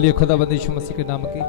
ਬੋਲੀਏ ਖੁਦਾਵੰਦ ਯਿਸੂ ਮਸੀਹ ਦੇ ਨਾਮ ਕੀ?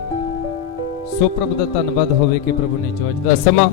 ਸੋ ਪ੍ਰਭ ਦਾ ਧੰਨਵਾਦ ਹੋਵੇ ਕਿ ਪ੍ਰਭੂ ਨੇ ਜੋ ਅੱਜ ਦਾ ਸਮਾਂ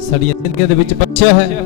ਸਾਡੀਆਂ ਜ਼ਿੰਦਗੀਆਂ ਦੇ ਵਿੱਚ ਬਖਸ਼ਿਆ ਹੈ।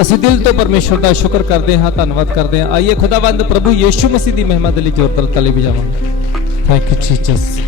ਅਸੀਂ ਦਿਲ ਤੋਂ ਪਰਮੇਸ਼ਰ ਦਾ ਸ਼ੁਕਰ ਕਰਦੇ ਹਾਂ, ਧੰਨਵਾਦ ਕਰਦੇ ਹਾਂ। ਆਈਏ ਖੁਦਾਵੰਦ ਪ੍ਰਭੂ ਯਿਸੂ ਮਸੀਹ ਦੀ ਮਹਿਮਾ ਦੇ ਲਈ ਜੋਰ ਤਲੇ ਵਜਾਵਾਂਗੇ thank you Jesus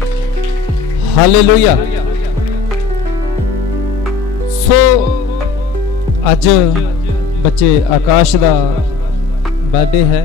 hallelujah so ਅੱਜ ਬੱਚੇ ਆਕਾਸ਼ ਦਾ ਬਰਥਡੇ ਹੈ।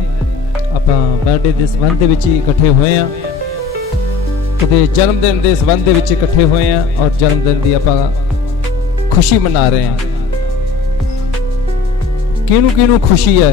ਆਪਾਂ ਬਰਥਡੇ ਦੇ ਸੰਬੰਧ ਦੇ ਵਿੱਚ ਇਕੱਠੇ ਹੋਏ ਆ ਕਿਤੇ ਜਨਮ ਦਿਨ ਦੇ ਸੰਬੰਧ ਦੇ ਵਿੱਚ ਇਕੱਠੇ ਹੋਏ ਆ ਔਰ ਜਨਮ ਦਿਨ ਦੀ ਆਪਾਂ ਖੁਸ਼ੀ ਮਨਾ ਰਹੇ ਆ ਕਿਹਨੂੰ ਕਿਹਨੂੰ ਖੁਸ਼ੀ ਹੈ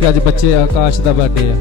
ਕਿ ਅੱਜ ਬੱਚੇ ਆਕਾਸ਼ ਦਾ ਬਰਥਡੇ ਹੈ?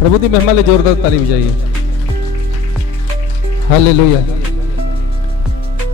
ਪ੍ਰਭੂ ਦੀ ਮਹਿਮਾ ਲਈ ਜ਼ੋਰਦਾਰ ਤਾਲੀ ਵਜਾਈਏ। ਹਾਲੇਲੂਇਆ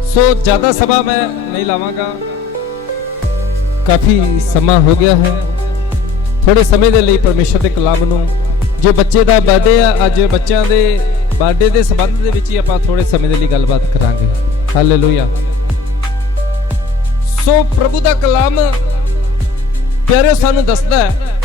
ਸੋ ਜ਼ਿਆਦਾ ਸਮਾਂ ਮੈਂ ਨਹੀਂ ਲਾਵਾਂਗਾ। ਕਾਫੀ ਸਮਾਂ ਹੋ ਗਿਆ ਹੈ। ਥੋੜੇ ਸਮੇਂ ਦੇ ਲਈ ਪਰਮੇਸ਼ਰ ਦੇ ਕਲਾਮ ਨੂੰ, ਜੇ ਬੱਚੇ ਦਾ ਬਰਥਡੇ ਆ, ਅੱਜ ਬੱਚਿਆਂ ਦੇ ਬਰਥਡੇ ਦੇ ਸੰਬੰਧ ਦੇ ਵਿੱਚ ਹੀ ਆਪਾਂ ਥੋੜੇ ਸਮੇਂ ਦੇ ਲਈ ਗੱਲਬਾਤ ਕਰਾਂਗੇ। ਹਾਲੇਲੂਇਆ ਸੋ ਪ੍ਰਭੂ ਦਾ ਕਲਾਮ ਪਿਆਰਿਓ, ਸਾਨੂੰ ਦੱਸਦਾ ਹੈ।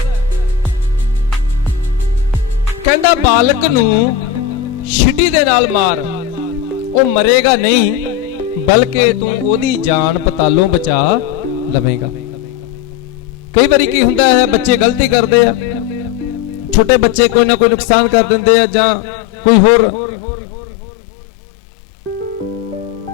ਕਹਿੰਦਾ, ਬਾਲਕ ਨੂੰ ਛਿਟੀ ਦੇ ਨਾਲ ਮਾਰ। ਉਹ ਮਰੇਗਾ ਨਹੀਂ, ਬਲਕਿ ਤੂੰ ਉਹਦੀ ਜਾਨ ਪਤਾਲੋਂ ਬਚਾ ਲਵੇਂਗਾ। ਕਈ ਵਾਰੀ ਕੀ ਹੁੰਦਾ ਹੈ, ਬੱਚੇ ਗਲਤੀ ਕਰਦੇ ਆ। ਛੋਟੇ ਬੱਚੇ ਕੋਈ ਨਾ ਕੋਈ ਨੁਕਸਾਨ ਕਰ ਦਿੰਦੇ ਆ ਜਾਂ ਕੋਈ ਹੋਰ।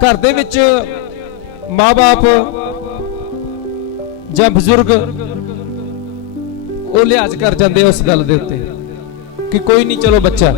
ਘਰ ਦੇ ਵਿੱਚ ਮਾਪੇ ਜਾਂ ਬਜ਼ੁਰਗ, ਉਹ ਲਿਹਾਜ਼ ਕਰ ਜਾਂਦੇ ਆ ਉਸ ਗੱਲ ਦੇ ਉੱਤੇ ਕਿ ਕੋਈ ਨਹੀਂ, ਚਲੋ ਬੱਚਾ।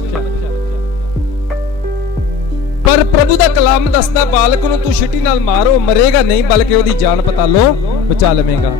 ਪਰ ਪ੍ਰਭੂ ਦਾ ਕਲਾਮ ਦੱਸਦਾ, ਬਾਲਕ ਨੂੰ ਤੂੰ ਛਿੱਟੀ ਨਾਲ ਮਾਰੋ, ਮਰੇਗਾ ਨਹੀਂ, ਬਲਕਿ ਉਹਦੀ ਜਾਨ ਪਤਾਲੋ ਬਚਾ ਲਵੇਂਗਾ।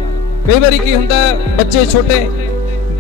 ਕਈ ਵਾਰੀ ਕੀ ਹੁੰਦਾ ਹੈ, ਬੱਚੇ ਛੋਟੇ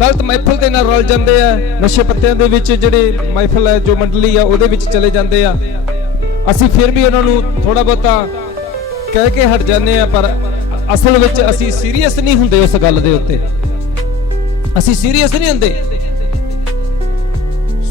ਗਲਤ ਮਹਿਫਲ ਦੇ ਨਾਲ ਰਲ ਜਾਂਦੇ ਆ ਨਸ਼ੇ ਪੱਤਿਆਂ ਦੇ ਵਿੱਚ ਜਿਹੜੇ ਮਹਿਫਲ ਹੈ ਜੋ ਮੰਡਲੀ ਆ ਉਹਦੇ ਵਿੱਚ ਚਲੇ ਜਾਂਦੇ ਆ। ਅਸੀਂ ਫਿਰ ਵੀ ਉਹਨਾਂ ਨੂੰ ਥੋੜਾ ਬਹੁਤਾ ਕਹਿ ਕੇ ਹਟ ਜਾਂਦੇ ਆ ਪਰ ਅਸਲ ਵਿੱਚ ਅਸੀਂ ਸੀਰੀਅਸ ਨਹੀਂ ਹੁੰਦੇ ਉਸ ਗੱਲ ਦੇ ਉੱਤੇ। ਅਸੀਂ ਸੀਰੀਅਸ ਨਹੀਂ ਹੁੰਦੇ।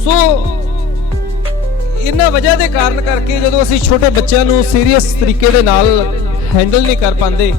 ਸੋ ਇਹਨਾਂ ਵਜ੍ਹਾ ਦੇ ਕਾਰਨ ਕਰਕੇ ਜਦੋਂ ਅਸੀਂ ਛੋਟੇ ਬੱਚਿਆਂ ਨੂੰ ਸੀਰੀਅਸ ਤਰੀਕੇ ਦੇ ਨਾਲ ਹੈਂਡਲ ਨਹੀਂ ਕਰ ਪਾਉਂਦੇ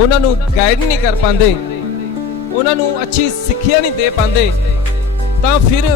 ਉਹਨਾਂ ਨੂੰ ਗਾਈਡ ਨਹੀਂ ਕਰ ਪਾਉਂਦੇ, ਉਹਨਾਂ ਨੂੰ ਅੱਛੀ ਸਿੱਖਿਆ ਨਹੀਂ ਦੇ ਪਾਉਂਦੇ, ਤਾਂ ਫਿਰ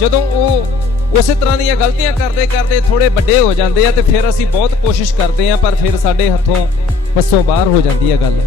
ਜਦੋਂ ਉਹ ਉਸੇ ਤਰ੍ਹਾਂ ਦੀਆਂ ਗਲਤੀਆਂ ਕਰਦੇ ਕਰਦੇ ਥੋੜੇ ਵੱਡੇ ਹੋ ਜਾਂਦੇ ਆ ਤੇ ਫਿਰ ਅਸੀਂ ਬਹੁਤ ਕੋਸ਼ਿਸ਼ ਕਰਦੇ ਆ, ਪਰ ਫਿਰ ਸਾਡੇ ਹੱਥੋਂ ਵੱਸੋਂ ਬਾਹਰ ਹੋ ਜਾਂਦੀ ਹੈ ਗੱਲ।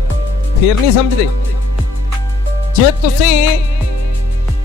ਫਿਰ ਨਹੀਂ ਸਮਝਦੇ। ਜੇ ਤੁਸੀਂ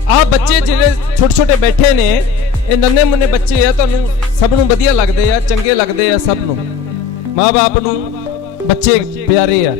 ਆ ਬੱਚੇ ਜਿਹੜੇ ਛੋਟੇ ਛੋਟੇ ਬੈਠੇ ਨੇ, ਇਹ ਨੰਨੇ ਮੁੰਨੇ ਬੱਚੇ ਆ, ਤੁਹਾਨੂੰ ਸਭ ਨੂੰ ਵਧੀਆ ਲੱਗਦੇ ਆ, ਚੰਗੇ ਲੱਗਦੇ ਆ ਸਭ ਨੂੰ। ਮਾਪੇ ਨੂੰ ਬੱਚੇ ਪਿਆਰੇ ਆ।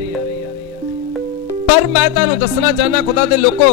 ਪਰ ਮੈਂ ਤੁਹਾਨੂੰ ਦੱਸਣਾ ਚਾਹਨਾ ਖੁਦਾ ਦੇ ਲੋਕੋ,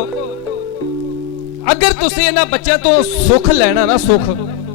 ਅਗਰ ਤੁਸੀਂ ਇਹਨਾਂ ਬੱਚਿਆਂ ਤੋਂ ਸੁੱਖ ਲੈਣਾ ਨਾ, ਸੁੱਖ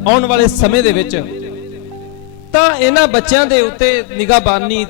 ਆਉਣ ਵਾਲੇ ਸਮੇਂ ਦੇ ਵਿੱਚ, ਤਾਂ ਇਹਨਾਂ ਬੱਚਿਆਂ ਦੇ ਉੱਤੇ ਨਿਗਾਹਬਾਨੀ,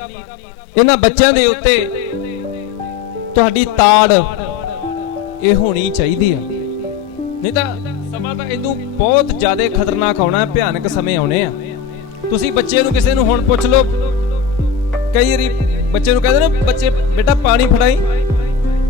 ਇਹਨਾਂ ਬੱਚਿਆਂ ਦੇ ਉੱਤੇ ਤੁਹਾਡੀ ਤਾੜ ਇਹ ਹੋਣੀ ਚਾਹੀਦੀ ਹੈ। ਨਹੀਂ ਤਾਂ ਸਮਾਂ ਤਾਂ ਇਹਨੂੰ ਬਹੁਤ ਜ਼ਿਆਦਾ ਖਤਰਨਾਕ ਆਉਣਾ ਭਿਆਨਕ ਸਮੇਂ ਆਉਣੇ ਆ। ਤੁਸੀਂ ਬੱਚੇ ਨੂੰ ਕਿਸੇ ਨੂੰ ਹੁਣ ਪੁੱਛ ਲਓ, ਕਈ ਵਾਰੀ ਬੱਚੇ ਨੂੰ ਕਹਿੰਦੇ ਨਾ, ਬੱਚੇ, ਬੇਟਾ ਪਾਣੀ ਫੜਾਈ।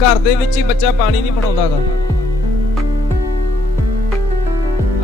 ਘਰ ਦੇ ਵਿੱਚ ਹੀ ਬੱਚਾ ਪਾਣੀ ਨਹੀਂ ਫੜਾਉਂਦਾਗਾ।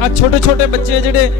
ਆ ਛੋਟੇ ਛੋਟੇ ਬੱਚੇ ਜਿਹੜੇ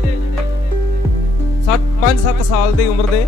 7 5 7 ਸਾਲ ਦੀ ਉਮਰ ਦੇ,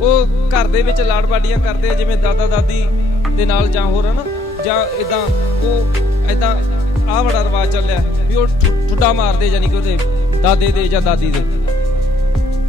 ਉਹ ਘਰ ਦੇ ਵਿੱਚ ਲਾੜ ਬਾਡੀਆਂ ਕਰਦੇ ਜਿਵੇਂ ਦਾਦਾ ਦਾਦੀ ਦੇ ਨਾਲ ਜਾਂ ਹੋਰ ਹਨਾ, ਜਾਂ ਇਦਾਂ ਉਹ ਇਦਾਂ ਆਹ ਬੜਾ ਰਿਵਾਜ ਚੱਲਿਆ ਵੀ ਉਹ ਠੁ- ਠੁੱਡਾ ਮਾਰਦੇ ਯਾਨੀ ਕਿ ਉਹਦੇ ਦਾਦੇ ਦੇ ਜਾਂ ਦਾਦੀ ਦੇ।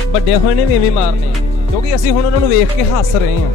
ਵੱਡੇ ਹੋਏ ਨੇ ਵੀ ਐਵੇਂ ਮਾਰਨੇ ਕਿਉਂਕਿ ਅਸੀਂ ਹੁਣ ਉਹਨਾਂ ਨੂੰ ਵੇਖ ਕੇ ਹੱਸ ਰਹੇ ਹਾਂ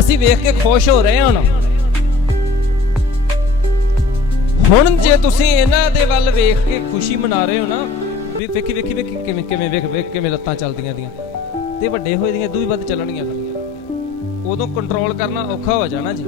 ਅਸੀਂ ਵੇਖ ਕੇ ਖੁਸ਼ ਹੋ ਰਹੇ ਹਾਂ ਹੁਣ। ਹੁਣ ਜੇ ਤੁਸੀਂ ਇਹਨਾਂ ਦੇ ਵੱਲ ਵੇਖ ਕੇ ਖੁਸ਼ੀ ਮਨਾ ਰਹੇ ਹੋ ਨਾ, ਵੀ ਵੇਖੀ ਵੇਖੀ ਵੇਖੀ ਕਿਵੇਂ ਕਿਵੇਂ ਵੇਖ ਵੇਖ, ਕਿਵੇਂ ਲੱਤਾਂ ਚੱਲਦੀਆਂ ਦੀਆਂ। ਤੇ ਵੱਡੇ ਹੋਏ ਦੀਆਂ ਦੂਈ ਵੱਧ ਚੱਲਣਗੀਆਂ ਫਿਰ। ਉਦੋਂ ਕੰਟਰੋਲ ਕਰਨਾ ਔਖਾ ਹੋ ਜਾਣਾ ਜੀ।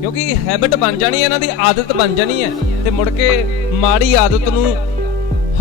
ਕਿਉਂਕਿ ਇਹ ਹੈਬਿਟ ਬਣ ਜਾਣੀ ਹੈ, ਇਹਨਾਂ ਦੀ ਆਦਤ ਬਣ ਜਾਣੀ ਹੈ ਤੇ ਮੁੜ ਕੇ ਮਾੜੀ ਆਦਤ ਨੂੰ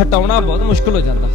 ਹਟਾਉਣਾ ਬਹੁਤ ਮੁਸ਼ਕਲ ਹੋ ਜਾਂਦਾ।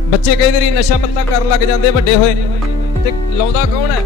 ਬੱਚੇ ਕਈ ਵਾਰੀ ਨਸ਼ਾ ਪੱਤਾ ਕਰਨ ਲੱਗ ਜਾਂਦੇ ਵੱਡੇ ਹੋਏ ਤੇ ਲਾਉਂਦਾ ਕੌਣ ਹੈ?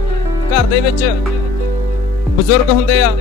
ਘਰ ਦੇ ਵਿੱਚ ਬਜ਼ੁਰਗ ਹੁੰਦੇ ਆ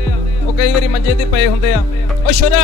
ਉਹ ਕਈ ਵਾਰੀ ਮੰਜੇ ਤੇ ਪਏ ਹੁੰਦੇ ਆ। ਓ ਸ਼ੋਰਾ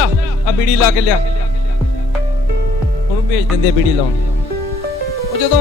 ਆ ਬੀੜੀ ਲਾ ਕੇ ਲਿਆ। ਉਹਨੂੰ ਭੇਜ ਦਿੰਦੇ ਬੀੜੀ ਲਾਉਣ। ਉਹ ਜਦੋਂ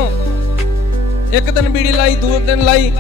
ਇੱਕ ਦਿਨ ਬੀੜੀ ਲਾਈ ਦੂਜੇ ਦਿਨ ਲਾਈ,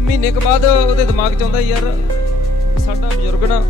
ਮਹੀਨੇ ਕੁ ਬਾਅਦ ਉਹਦੇ ਦਿਮਾਗ 'ਚ ਆਉਂਦਾ ਯਾਰ, ਸਾਡਾ ਬਜ਼ੁਰਗ ਨਾ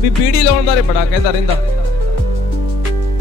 ਵੀ ਬੀੜੀ ਲਾਉਣ ਬਾਰੇ ਬੜਾ ਕਹਿੰਦਾ ਰਹਿੰਦਾ।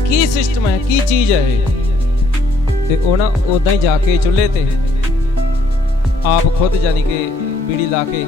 ਕੀ ਸਿਸਟਮ ਹੈ, ਕੀ ਚੀਜ਼ ਹੈ ਇਹ? ਤੇ ਉਹ ਨਾ ਉਦਾਂ ਹੀ ਜਾ ਕੇ ਚੁੱਲ੍ਹੇ ਤੇ ਆਪ ਖੁਦ ਜਾਨੀ ਕਿ ਬੀੜੀ ਲਾ ਕੇ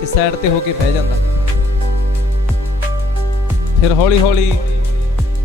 ਤੇ ਸਾਈਡ ਤੇ ਹੋ ਕੇ ਬਹਿ ਜਾਂਦਾ। ਫਿਰ ਹੌਲੀ ਹੌਲੀ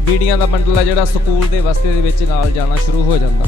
ਬੀੜੀਆਂ ਦਾ ਬੰਡਲ ਆ ਜਿਹੜਾ ਸਕੂਲ ਦੇ ਵਸਤੇ ਦੇ ਵਿੱਚ ਨਾਲ ਜਾਣਾ ਸ਼ੁਰੂ ਹੋ ਜਾਂਦਾ।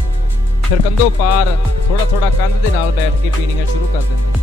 ਫਿਰ ਕੰਧੋਂ ਪਾਰ ਥੋੜਾ ਥੋੜਾ ਕੰਧ ਦੇ ਨਾਲ ਬੈਠ ਕੇ ਪੀਣੀਆਂ ਸ਼ੁਰੂ ਕਰ ਦਿੰਦੇ।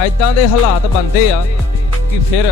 ਐਦਾਂ ਦੇ ਹਾਲਾਤ ਬਣਦੇ ਆ ਕਿ ਫਿਰ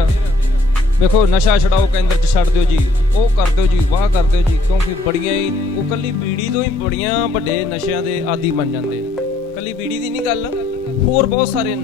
ਵੇਖੋ ਨਸ਼ਾ ਛਡਾਓ ਕੇਂਦਰ ਚ ਛੱਡ ਦਿਓ ਜੀ, ਉਹ ਕਰ ਦਿਓ ਜੀ, ਵਾਹ ਕਰ ਦਿਓ ਜੀ, ਕਿਉਂਕਿ ਬੜੀਆਂ ਹੀ, ਉਹ ਕੱਲੀ ਬੀੜੀ ਤੋਂ ਹੀ ਬੜੀਆਂ ਵੱਡੇ ਨਸ਼ਿਆਂ ਦੇ ਆਦੀ ਬਣ ਜਾਂਦੇ ਆ। ਕੱਲੀ ਬੀੜੀ ਦੀ ਨਹੀਂ ਗੱਲ, ਹੋਰ ਬਹੁਤ ਸਾਰੇ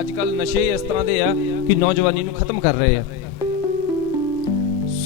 ਅੱਜ ਕੱਲ ਨਸ਼ੇ ਇਸ ਤਰ੍ਹਾਂ ਦੇ ਆ ਕਿ ਨੌਜਵਾਨੀ ਨੂੰ ਖਤਮ ਕਰ ਰਹੇ ਆ।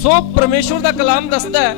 ਸੋ ਪਰਮੇਸ਼ਵਰ ਦਾ ਕਲਾਮ ਦੱਸਦਾ ਹੈ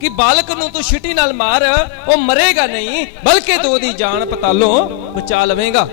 ਕਿ ਬਾਲਕ ਨੂੰ ਤੂੰ ਛਿੱਟੀ ਨਾਲ ਮਾਰ, ਉਹ ਮਰੇਗਾ ਨਹੀਂ, ਬਲਕਿ ਤੂੰ ਉਹਦੀ ਜਾਨ ਪਤਾਲੋਂ ਬਚਾ ਲਵੇਂਗਾ।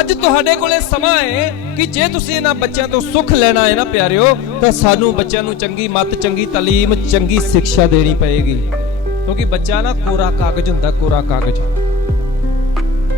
ਅੱਜ ਤੁਹਾਡੇ ਕੋਲੇ ਸਮਾਂ ਹੈ ਕਿ ਜੇ ਤੁਸੀਂ ਇਹਨਾਂ ਬੱਚਿਆਂ ਤੋਂ ਸੁੱਖ ਲੈਣਾ ਹੈ ਨਾ ਪਿਆਰਿਓ, ਤਾਂ ਸਾਨੂੰ ਬੱਚਿਆਂ ਨੂੰ ਚੰਗੀ ਮੱਤ, ਚੰਗੀ ਤਾਲੀਮ, ਚੰਗੀ ਸਿੱਖਿਆ ਦੇਣੀ ਪਏਗੀ। ਕਿਉਂਕਿ ਬੱਚਾ ਨਾ ਕੋਰਾ ਕਾਗਜ਼ ਹੁੰਦਾ, ਕੋਰਾ ਕਾਗਜ਼।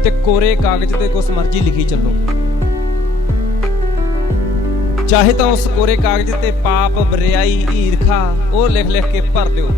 ਤੇ ਕੋਰੇ ਕਾਗਜ਼ ਤੇ ਕੁਛ ਮਰਜ਼ੀ ਲਿਖੀ ਚੱਲੋ। ਚਾਹੇ ਤਾਂ ਉਸ ਕੋਰੇ ਕਾਗਜ਼ ਤੇ ਪਾਪ, ਬਰਿਆਈ, ਈਰਖਾ ਉਹ ਲਿਖ ਲਿਖ ਕੇ ਭਰ ਦਿਓ।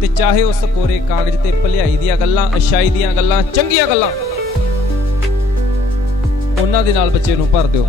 ਤੇ ਚਾਹੇ ਉਸ ਕੋਰੇ ਕਾਗਜ਼ ਤੇ ਭਲਾਈ ਦੀਆਂ ਗੱਲਾਂ ਅਛਾਈ ਦੀਆਂ ਗੱਲਾਂ, ਚੰਗੀਆਂ ਗੱਲਾਂ, ਉਹਨਾਂ ਦੇ ਨਾਲ ਬੱਚੇ ਨੂੰ ਭਰ ਦਿਓ।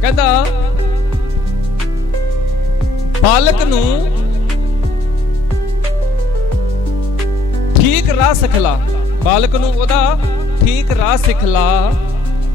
ਕਹਿੰਦਾ, ਬਾਲਕ ਨੂੰ ਠੀਕ ਰਾਹ ਸਿਖਲਾ। ਬਾਲਕ ਨੂੰ ਉਹਦਾ ਠੀਕ ਰਾਹ ਸਿਖਲਾ।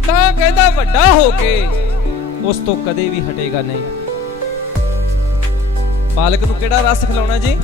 ਤਾਂ ਕਹਿੰਦਾ ਵੱਡਾ ਹੋ ਕੇ ਉਸ ਤੋਂ ਕਦੇ ਵੀ ਹਟੇਗਾ ਨਹੀਂ। ਬਾਲਕ ਨੂੰ ਕਿਹੜਾ ਰਾਹ ਸਿਖਲਾਉਣਾ ਜੀ?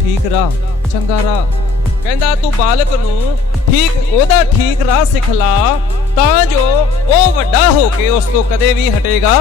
ਠੀਕ ਰਾਹ, ਚੰਗਾ ਰਾਹ। ਕਹਿੰਦਾ ਤੂੰ ਬਾਲਕ ਨੂੰ ਠੀਕ, ਉਹਦਾ ਠੀਕ ਰਾਹ ਸਿਖਲਾ, ਤਾਂ ਜੋ ਉਹ ਵੱਡਾ ਹੋ ਕੇ ਉਸ ਤੋਂ ਕਦੇ ਵੀ ਹਟੇਗਾ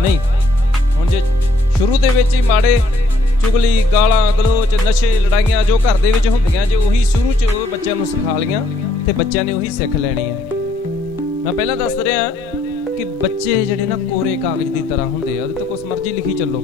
ਨਹੀਂ। ਹੁਣ ਜੇ ਸ਼ੁਰੂ ਦੇ ਵਿੱਚ ਹੀ ਮਾੜੇ ਚੁਗਲੀ, ਗਾਲਾਂ, ਗਲੋਚ, ਨਸ਼ੇ, ਲੜਾਈਆਂ ਜੋ ਘਰ ਦੇ ਵਿੱਚ ਹੁੰਦੀਆਂ, ਜੇ ਉਹੀ ਸ਼ੁਰੂ ਚ ਬੱਚਿਆਂ ਨੂੰ ਸਿਖਾ ਲੀਆਂ ਤੇ ਬੱਚਿਆਂ ਨੇ ਉਹੀ ਸਿੱਖ ਲੈਣੀ ਹੈ। ਮੈਂ ਪਹਿਲਾਂ ਦੱਸ ਰਿਹਾ ਕਿ ਬੱਚੇ ਜਿਹੜੇ ਨਾ ਕੋਰੇ ਕਾਗਜ਼ ਦੀ ਤਰ੍ਹਾਂ ਹੁੰਦੇ ਆ, ਉਹਦੇ ਤੇ ਕੁਛ ਮਰਜ਼ੀ ਲਿਖੀ ਚੱਲੋ।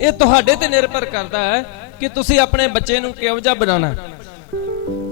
ਇਹ ਤੁਹਾਡੇ ਤੇ ਨਿਰਭਰ ਕਰਦਾ ਹੈ ਕਿ ਤੁਸੀਂ ਆਪਣੇ ਬੱਚੇ ਨੂੰ ਕਿਹੋ ਜਿਹਾ ਬਣਾਉਣਾ ਹੈ।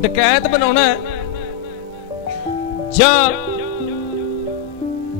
ਡਕੈਤ ਬਣਾਉਣਾ ਹੈ ਜਾਂ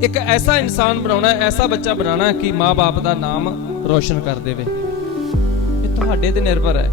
ਇੱਕ ਐਸਾ ਇਨਸਾਨ ਬਣਾਉਣਾ ਹੈ, ਐਸਾ ਬੱਚਾ ਬਣਾਉਣਾ ਹੈ ਕਿ ਮਾਪੇ ਦਾ ਨਾਮ ਰੋਸ਼ਨ ਕਰ ਦੇਵੇ। ਇਹ ਤੁਹਾਡੇ ਤੇ ਨਿਰਭਰ ਹੈ।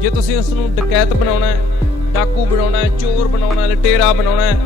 ਜੇ ਤੁਸੀਂ ਉਸ ਨੂੰ ਡਕੈਤ ਬਣਾਉਣਾ ਹੈ ਡਾਕੂ ਬਣਾਉਣਾ ਹੈ, ਚੋਰ ਬਣਾਉਣਾ ਹੈ, ਲਟੇਰਾ ਬਣਾਉਣਾ ਹੈ,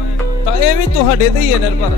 ਤਾਂ ਇਹ ਵੀ ਤੁਹਾਡੇ ਤੇ ਹੀ ਹੈ ਨਿਰਭਰ।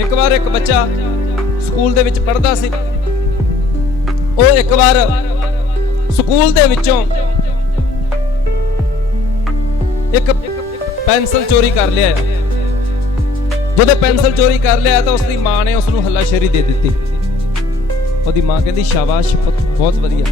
ਇੱਕ ਵਾਰ ਇੱਕ ਬੱਚਾ ਸਕੂਲ ਦੇ ਵਿੱਚ ਪੜ੍ਹਦਾ ਸੀ। ਉਹ ਇੱਕ ਵਾਰ ਸਕੂਲ ਦੇ ਵਿੱਚੋਂ ਇੱਕ ਪੈਨਸਲ ਚੋਰੀ ਕਰ ਲਿਆ ਜਦੋਂ ਪੈਨਸਲ ਚੋਰੀ ਕਰ ਲਿਆ ਤਾਂ ਉਸ ਦੀ ਮਾਂ ਨੇ ਉਸ ਨੂੰ ਹੱਲਾਸ਼ੇਰੀ ਦੇ ਦਿੱਤੀ। ਉਹਦੀ ਮਾਂ ਕਹਿੰਦੀ, ਸ਼ਾਬਾਸ਼ ਪੁੱਤ, ਬਹੁਤ ਵਧੀਆ।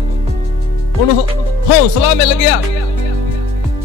ਉਹਨੂੰ ਹੌਸਲਾ ਮਿਲ ਗਿਆ।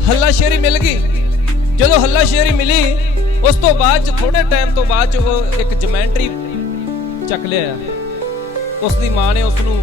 ਹੱਲਾਸ਼ੇਰੀ ਮਿਲ ਗਈ। ਜਦੋਂ ਹੱਲਾਸ਼ੇਰੀ ਮਿਲੀ, ਉਸ ਤੋਂ ਬਾਅਦ ਚ ਥੋੜੇ ਟਾਈਮ ਤੋਂ ਬਾਅਦ ਚ ਉਹ ਇੱਕ ਜਮੈਂਟਰੀ ਚੱਕ ਲਿਆ। ਉਸ ਦੀ ਮਾਂ ਨੇ ਉਸ ਨੂੰ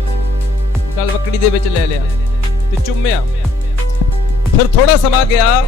ਗਲਵਕੜੀ ਦੇ ਵਿੱਚ ਲੈ ਲਿਆ ਤੇ ਚੁੰਮਿਆ। ਫਿਰ ਥੋੜਾ ਸਮਾਂ ਗਿਆ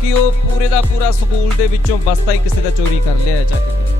ਕਿ ਉਹ ਪੂਰੇ ਦਾ ਪੂਰਾ ਸਕੂਲ ਦੇ ਵਿੱਚੋਂ ਬਸਤਾ ਹੀ ਕਿਸੇ ਦਾ ਚੋਰੀ ਕਰ ਲਿਆ ਚੱਕ ਕੇ।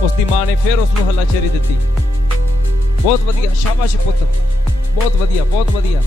ਉਸ ਦੀ ਮਾਂ ਨੇ ਫਿਰ ਉਸ ਨੂੰ ਹੱਲਾਸ਼ੇਰੀ ਦਿੱਤੀ। ਬਹੁਤ ਵਧੀਆ, ਸ਼ਾਬਾਸ਼ ਪੁੱਤ। ਬਹੁਤ ਵਧੀਆ ਬਹੁਤ ਵਧੀਆ।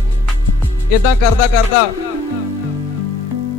ਇਦਾਂ ਕਰਦਾ ਕਰਦਾ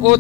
ਉਹ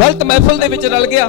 ਗਲਤ ਮਹਿਫਲ ਦੇ ਵਿੱਚ ਰਲ ਗਿਆ।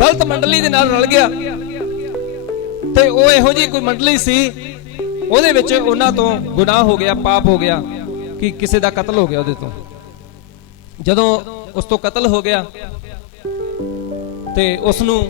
ਗਲਤ ਮੰਡਲੀ ਦੇ ਨਾਲ ਰਲ ਗਿਆ। ਤੇ ਉਹ ਇਹੋ ਜੀ ਕੋਈ ਮੰਡਲੀ ਸੀ, ਉਹਦੇ ਵਿੱਚ ਉਹਨਾਂ ਤੋਂ ਗੁਨਾਹ ਹੋ ਗਿਆ, ਪਾਪ ਹੋ ਗਿਆ, ਕਿ ਕਿਸੇ ਦਾ ਕਤਲ ਹੋ ਗਿਆ ਉਹਦੇ ਤੋਂ। ਜਦੋਂ ਉਸ ਤੋਂ ਕਤਲ ਹੋ ਗਿਆ, ਤੇ ਉਸ ਨੂੰ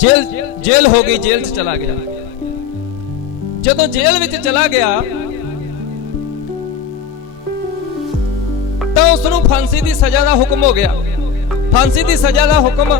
ਜੇਲ੍ਹ ਜੇਲ੍ਹ ਹੋ ਗਈ, ਜੇਲ੍ਹ 'ਚ ਚਲਾ ਗਿਆ। ਜਦੋਂ ਜੇਲ੍ਹ ਵਿੱਚ ਚਲਾ ਗਿਆ ਤਾਂ ਉਸ ਨੂੰ ਫਾਂਸੀ ਦੀ ਸਜ਼ਾ ਦਾ ਹੁਕਮ ਹੋ ਗਿਆ। ਫਾਂਸੀ ਦੀ ਸਜ਼ਾ ਦਾ ਹੁਕਮ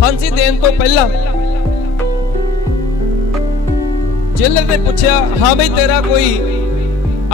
ਫਾਂਸੀ ਦੇਣ ਤੋਂ ਪਹਿਲਾਂ ਜੇਲਰ ਨੇ ਪੁੱਛਿਆ, ਹਾਂ ਬਈ, ਤੇਰਾ ਕੋਈ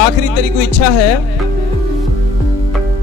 ਆਖਰੀ ਤੇਰੀ ਕੋਈ ਇੱਛਾ ਹੈ?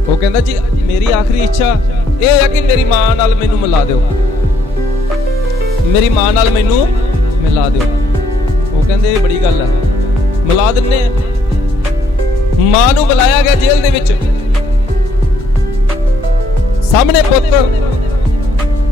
ਉਹ ਕਹਿੰਦਾ, ਜੀ, ਮੇਰੀ ਆਖਰੀ ਇੱਛਾ ਇਹ ਹੈ ਕਿ ਮੇਰੀ ਮਾਂ ਨਾਲ ਮੈਨੂੰ ਮਿਲਾ ਦਿਓ। ਮੇਰੀ ਮਾਂ ਨਾਲ ਮੈਨੂੰ ਮਿਲਾ ਦਿਓ। ਉਹ ਕਹਿੰਦੇ, ਇਹ ਬੜੀ ਗੱਲ ਹੈ। ਮਿਲਾ ਦਿੰਨੇ ਮਾਂ ਨੂੰ ਬੁਲਾਇਆ ਗਿਆ ਜੇਲ੍ਹ ਦੇ ਵਿੱਚ। ਸਾਹਮਣੇ ਪੁੱਤ,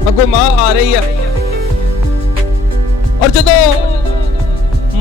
ਅੱਗੋਂ ਮਾਂ ਆ ਰਹੀ ਹੈ। ਔਰ ਜਦੋਂ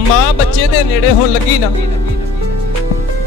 ਮਾਂ ਬੱਚੇ ਦੇ ਨੇੜੇ ਹੋਣ ਲੱਗੀ ਨਾ,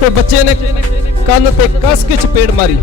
ਤੇ ਬੱਚੇ ਨੇ ਕੰਨ ਤੇ ਕਸ ਕੇ ਚਪੇੜ ਮਾਰੀ।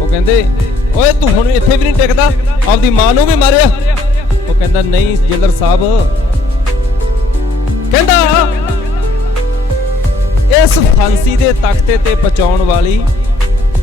ਉਹ ਕਹਿੰਦੇ, ਓਏ, ਤੂੰ ਹੁਣ ਇੱਥੇ ਵੀ ਨਹੀਂ ਟਿਕਦਾ? ਆਪਦੀ ਮਾਂ ਨੂੰ ਵੀ ਮਾਰਿਆ? ਉਹ ਕਹਿੰਦਾ, ਨਹੀਂ, ਜੇਲਰ ਸਾਹਿਬ। ਕਹਿੰਦਾ, ਇਸ ਫਾਂਸੀ ਦੇ ਤਖਤੇ ਤੇ ਪਹੁੰਚਾਉਣ ਵਾਲੀ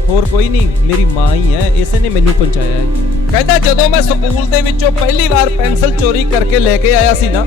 ਹੋਰ ਕੋਈ ਨਹੀਂ, ਮੇਰੀ ਮਾਂ ਹੀ ਹੈ, ਇਸੇ ਨੇ ਮੈਨੂੰ ਪਹੁੰਚਾਇਆ ਹੈ। ਕਹਿੰਦਾ, ਜਦੋਂ ਮੈਂ ਸਕੂਲ ਦੇ ਵਿੱਚੋਂ ਪਹਿਲੀ ਵਾਰ ਪੈਨਸਲ ਚੋਰੀ ਕਰਕੇ ਲੈ ਕੇ ਆਇਆ ਸੀ ਨਾ,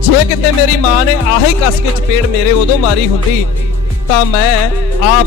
ਜੇ ਕਿਤੇ ਮੇਰੀ ਮਾਂ ਨੇ ਆਹੀ ਕੱਸ ਕੇ ਚਪੇੜ ਮੇਰੇ ਉਦੋਂ ਮਾਰੀ ਹੁੰਦੀ, ਤਾਂ ਮੈਂ ਆਪ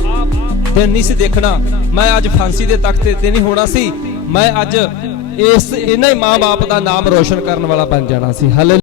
ਦਿਨ ਨਹੀਂ ਸੀ ਦੇਖਣਾ। ਮੈਂ ਅੱਜ ਫਾਂਸੀ ਦੇ ਤਖਤੇ ਤੇ ਨਹੀਂ ਹੋਣਾ ਸੀ। ਮੈਂ ਅੱਜ ਇਸ, ਇਹਨਾਂ ਹੀ ਮਾਂ-ਬਾਪ ਦਾ ਨਾਮ ਰੋਸ਼ਨ ਕਰਨ ਵਾਲਾ ਬਣ ਜਾਣਾ ਸੀ। ਹਾਲੇ